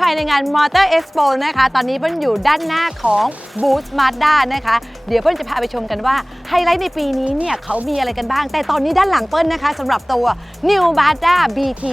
ภายในงาน Motor Expo นะคะ ตอนนี้เปิ้ลอยู่ด้านหน้าของ Booth Mazda นะคะ เดี๋ยวเปิ้ลจะพาไปชมกันว่า ไฮไลท์ในปีนี้เนี่ยเขามีอะไรกันบ้าง แต่ตอนนี้ด้านหลังเปิ้ลนะคะสำหรับตัว New Mazda BT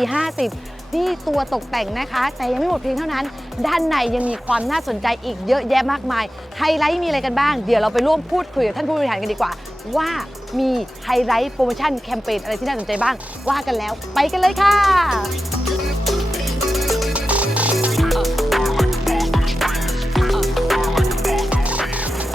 50นี่ตัวตกแต่งนะคะ แต่ยังไม่หมดเพียงเท่านั้น ด้านในยังมีความน่าสนใจอีกเยอะแยะมากมาย ไฮไลท์มีอะไรกันบ้าง เดี๋ยวเราไปร่วมพูดคุยกับท่านผู้บริหารกันดีกว่า ว่ามีไฮไลท์โปรโมชั่นแคมเปญอะไรที่น่าสนใจบ้าง ว่ากันแล้วไปกันเลยค่ะ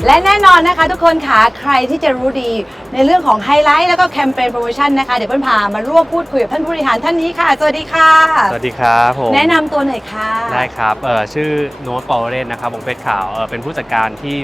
และแน่นอนนะคะทุกคนค่ะใครที่จะรู้ดีในเรื่องของไฮไลท์แล้วก็แคมเปญโปรโมชั่นนะคะ เดี๋ยวเพิ่นพามาร่วมพูดคุยกับท่านผู้บริหารท่านนี้ค่ะ สวัสดีค่ะ สวัสดีครับผมแนะนำตัวหน่อยค่ะ ได้ครับเอ่อชื่อโน้ตปอเรนนะครับวงเพชรขาวเอ่อเป็นผู้จัดการที่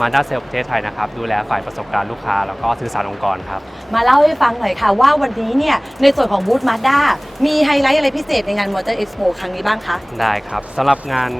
มาด้าเซลประเทศไทยนะครับ ดูแลฝ่ายประสบการณ์ลูกค้า แล้วก็สื่อสารองค์กรครับ มาเล่าให้ฟังหน่อยค่ะ ว่าวันนี้เนี่ยในส่วนของบูธมาด้ามีไฮไลท์อะไรพิเศษในงาน Motor Expo ครั้งนี้บ้างคะ ได้ครับสำหรับงาน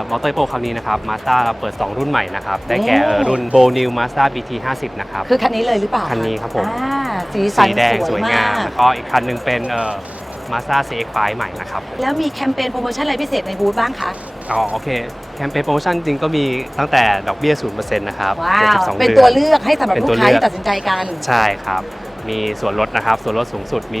มอเตอร์โปรครั้งนี้นะครับมาสด้าเราเปิด 2 รุ่นใหม่นะครับ ได้แก่เอ่อรุ่นโบนิวมาสด้า BT 50นะครับ คือคันนี้เลยหรือเปล่าะคันนี้ครับผม อ่าสีสันสีแดงสสววยยมางามก แล้วก็อีกคันหนึงเป็นมาส ด้า CX5 ใหม่นะครับแล้วมีแคมเปญโปรโมชั่นอะไรพิเศษในบูธบ้างคะ อ๋อโอเค แคมเปญโปรโมชั่นจริงก็มีตั้งแต่ดอกเบี้ย0%นะครับว้าว 72เป็นเดือนตัวเลือกให้สำหรับเป็นลูตัวกค้าเลือกที่ตัดสินใจกัน ใช่ครับ มีส่วนลดนะครับ ส่วนลดสูงสุดมี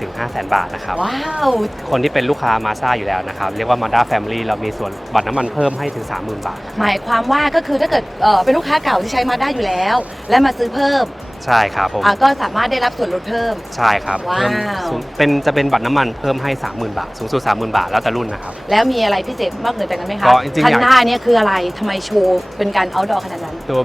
ถึง 5 0 0 0 0 0 บาทนะครับ ว้าว คนที่เป็นลูกค้ามาซ่าอยู่แล้วนะครับ เรียกว่า Mazda Family เรามีส่วนบัตรน้ำมันเพิ่มให้ถึง 30,000 บาท หมายความว่าก็คือถ้าเกิดเอ่อเป็นลูกค้าเก่าที่ใช้มาได้อยู่แล้ว และมาซื้อเพิ่ม ใช่ครับผมอะก็สามารถได้รับส่วนลดเพิ่ม ใช่ครับว้าว เพิ่มสูงเป็นจะเป็นบัตรน้ำมันเพิ่มให้ 30,000 บาท สูงสุด30,000 บาท แล้วแต่รุ่นนะครับ แล้วมีอะไรพิเศษมากเหนือจากนั้นไหมคะก็จริงๆคันอยากหน้าเนี่ยคืออะไรทำไมโชว์เป็นการ outdoor ขนาดนั้น ตัว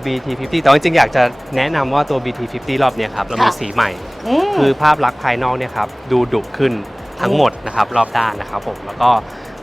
BT50 แต่ว่าจริงๆอยากจะแนะนำว่าตัว BT50 รอบเนี้ยครับเรามีค่ะ สีใหม่ อืม คือภาพลักษณ์ภายนอกเนี่ยครับดูดุขึ้นทั้งหมดนะครับรอบด้านนะครับผมแล้วก็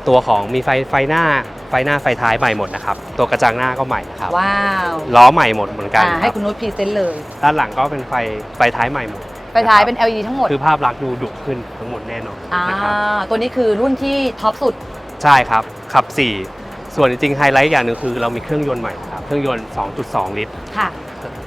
ตัวของมีไฟไฟหน้าไฟหน้าไฟท้ายใหม่หมดนะครับ ตัวกระจังหน้าก็ใหม่นะครับว้าวล้อใหม่หมดเหมือนกันอ่าคให้รับคุณนุชพรีเซนต์เลย ด้านหลังก็เป็นไฟไฟท้ายใหม่หมดไปท้ายะครับเป็น LED ทั้งหมด คือภาพลักษณ์ดูดุขึ้นทั้งหมดแน่นอนอ่า นะครับตัวนี้คือรุ่นที่ท็อปสุด ใช่ครับขับ 4 ส่วนจริงๆไฮไลท์อย่างหนึ่งคือเรามีเครื่องยนต์ใหม่นะครับเครื่องยนต์ 2.2 ลิตรค่ะ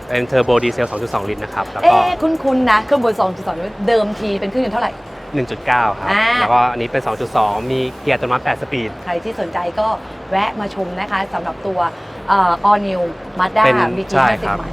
เป็นเทอร์โบดีเซล 2.2 ลิตรนะครับแล้วก็เอ๊ะคุ้นๆนะ เครื่องบน2.2เดิมทีเป็นเครื่องยนต์เท่าไหร่ 1.9 ครับ อ่า แล้วก็อันนี้เป็น 2.2 มีเกียร์อัตโนมัติ8สปีด ใครที่สนใจก็แวะมาชมนะคะสำหรับตัวเอ่อ All New Mazda เป็น BT ใช่ครับ 50ใหม่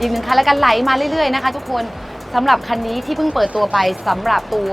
อีกหนึ่งคันแล้วกันไหลมาเรื่อยๆนะคะทุกคนสำหรับคันนี้ที่เพิ่งเปิดตัวไปสำหรับตัว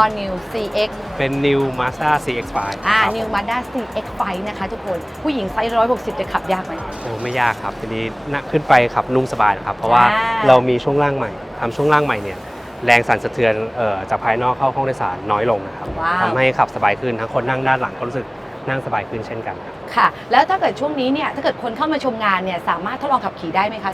All New CX เป็น New Mazda CX-5 อ่า ครับ New Mazda CX-5 นะคะทุกคนผู้หญิงไซส์160 จะขับยากไหม โอ้ไม่ยากครับทีนี้นั่งขึ้นไปขับนุ่มสบายนะครับ เพราะว่าอ่า เรามีช่วงล่างใหม่ทำช่วงล่างใหม่เนี่ย แรงสั่นสะเทือนเอ่อจากภายนอกเข้าห้องโดยสารน้อยลงนะครับว้าว ทำให้ขับสบายขึ้นทั้งคนนั่งด้านหลังก็รู้สึกนั่งสบายขึ้นเช่นกันครับค่ะ แล้วถ้าเกิดช่วงนี้เนี่ยถ้าเกิดคนเข้ามาชมงานเนี่ยสามารถทดลองขับขี่ได้ไหมคะ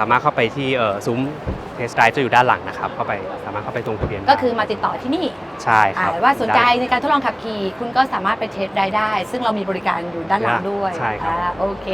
สามารถเข้าไปที่เอ่อซุ้มเทสไดจะอยู่ด้านหลังนะครับเข้าไปสามารถเข้าไปตรงทะเบียนก็คือมาติดต่อที่นี่ใช่คอ่ารับว่าสนใจในการทดลองขับขี่คุณก็สามารถไปเทสได้ได้ ซึ่งเรามีบริการอยู่ด้านหลังด้วยใช่ครับ อ่าโอเค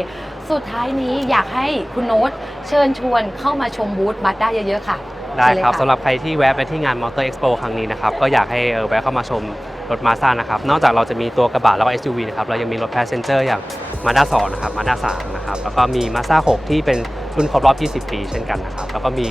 สุดท้ายนี้อยากให้คุณโน้ตเชิญชวนเข้ามาชมบูธบัตได้เยอะๆค่ะ ได้ครับเชิญเลยะสำหรับใครที่แวะไปที่งาน Motor Expo ครั้งนี้นะครับก็อยากให้เอ่อแวะเข้ามาชมรถมาซ่านะครับนอกจากเราจะมีตัวกระบะแล้วก็ SUV นะครับเรายังมีรถ Passenger อย่าง Mazda 2นะครับ Mazda 3นะครับแล้วก็มี Mazda 6ที่เป็นรุ่นครบรอบ 20 ปีเช่นกันนะครับแล้วก็มี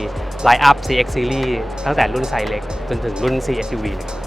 Line Up CX Series ตั้งแต่รุ่นไซส์เล็กจนถึงรุ่น CSUV เลยครับ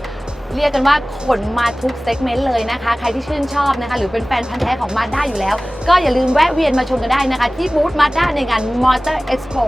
เรียกกันว่าขนมาทุกเซกเมนต์เลยนะคะ ใครที่ชื่นชอบนะคะ หรือเป็นแฟนพันธ์แท้ของมาด้าอยู่แล้ว ก็อย่าลืมแวะเวียนมาชมกันได้นะคะ ที่บูธมาด้าในงาน Motor Expo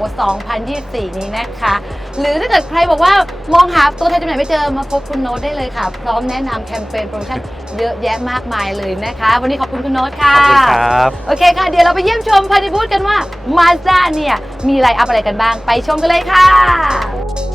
2024 นี้นะคะ หรือถ้าเกิดใครบอกว่ามองหาตัวแทนจำหน่ายไม่เจอมาพบคุณโน้ตได้เลยค่ะ พร้อมแนะนำแคมเปญโปรโมชั่นเยอะแยะมากมายเลยนะคะ วันนี้ขอบคุณคุณโน้ตค่ะขอบคุณครับโอเคค่ะ เดี๋ยวเราไปเยี่ยมชมภายในบูธกันว่า Mazda เนี่ยมีไลน์อัพอะไรกันบ้างไปชมกันเลยค่ะ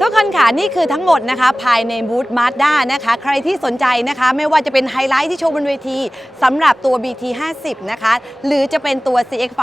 ทุกคนค่ะนี่คือทั้งหมดนะคะ ภายในบูธมาสด้านะคะ ใครที่สนใจนะคะ ไม่ว่าจะเป็นไฮไลท์ที่โชว์บนเวทีสำหรับตัว BT 50 นะคะ หรือจะเป็นตัว CX5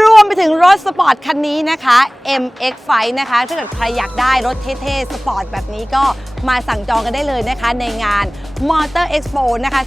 รวมไปถึงรถสปอร์ตคันนี้นะคะ MX5 นะคะ ถ้าเกิดใครอยากได้รถเท่ๆ สปอร์ตแบบนี้ก็มาสั่งจองกันได้เลยนะคะ ในงาน Motor Expo นะคะ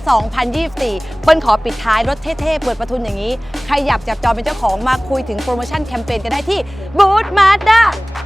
2024 เปิ้ลขอปิดท้ายรถเท่ๆ เปิดประทุนอย่างนี้ ใครอยากจับจองเป็นเจ้าของมาคุยถึงโปรโมชั่นแคมเปญกันได้ที่บูธมาด้า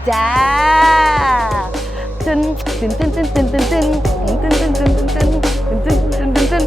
จ้า ตึนตึนตึนตึนตึนตึนตึนตึนตึนตึนตึนตึนตึนตึนตึนตึน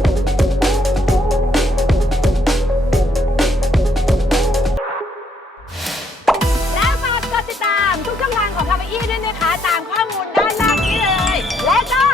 และฝากกดติดตามทุกช่องทางของคาเฟอีด้วยนะคะ ตามข้อมูลด้านล่างนี้เลย และก็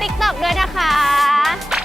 ติ๊กต็อกด้วยนะคะ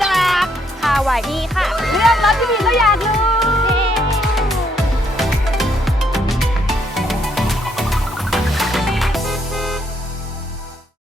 จากคาวาอีค่ะ เรื่องรถที่มีก็อยากรู้